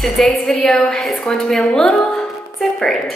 today's video is going to be a little different.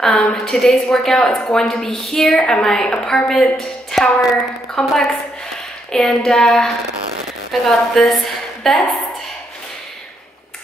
Um, today's workout is going to be here at my apartment tower complex. And uh, I got this vest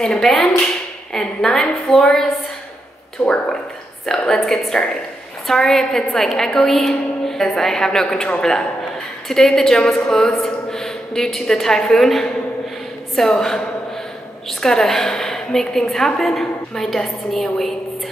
and a band and nine floors to work with. So let's get started. Sorry if it's like echoey, as I have no control over that. Today the gym was closed due to the typhoon. So just gotta make things happen. My destiny awaits.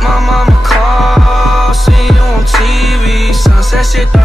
My mama call, see you on TV. Sunset shit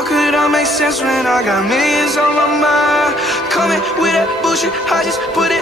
How could I make sense when I got millions on my mind? Coming with that bullshit, I just put it.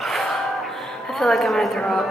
I feel like I'm gonna throw up.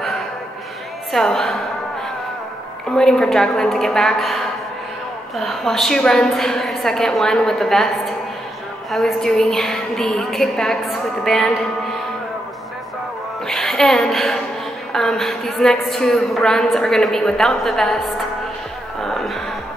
So, I'm waiting for Jacqueline to get back. Uh, while she runs her second one with the vest, I was doing the kickbacks with the band. And um, these next two runs are gonna be without the vest. Um,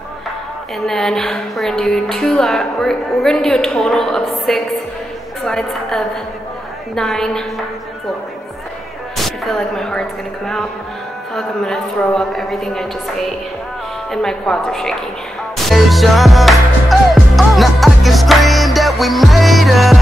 and then we're gonna do two, la we're, we're gonna do a total of six flights of nine floors. I feel like my heart's gonna come out. I feel like I'm gonna throw up everything I just ate, and my quads are shaking. Now I can scream that we made it.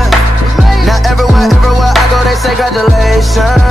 Now everywhere, everywhere I go, they say congratulations.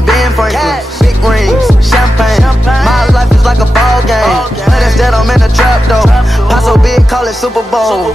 Old Ben, Franklin. Big rings, champagne. My life is like a ball game. But instead I'm in a trap though. Pop so big, call it Super Bowl.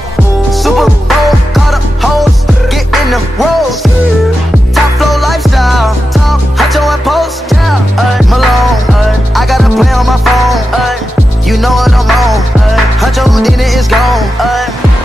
Super Bowl, call the hoes, get in the rolls. Top flow lifestyle. Huncho and post. Malone. I got a play on my phone. You know what I'm on. Huncho Houdini is gone.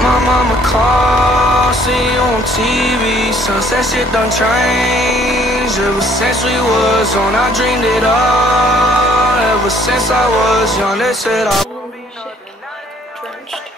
My mama call, see you on TV. Sunset shit done changed. Ever since we was on, I dreamed it all. Ever since I was young, they said I. Drenched.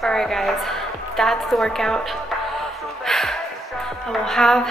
Alright guys, that's the workout. I will have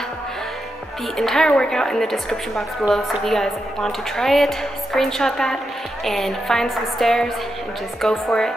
the entire workout in the description box below so if you guys want to try it, screenshot that and find some stairs and just go for it.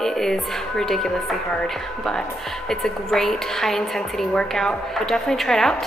It is ridiculously hard, but it's a great high intensity workout. So definitely try it out.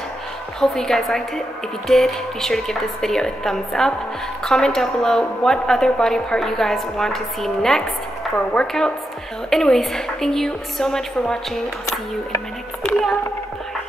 Hopefully you guys liked it. If you did, be sure to give this video a thumbs up. Comment down below what other body part you guys want to see next for workouts. So anyways, thank you so much for watching. I'll see you in my next video. Bye.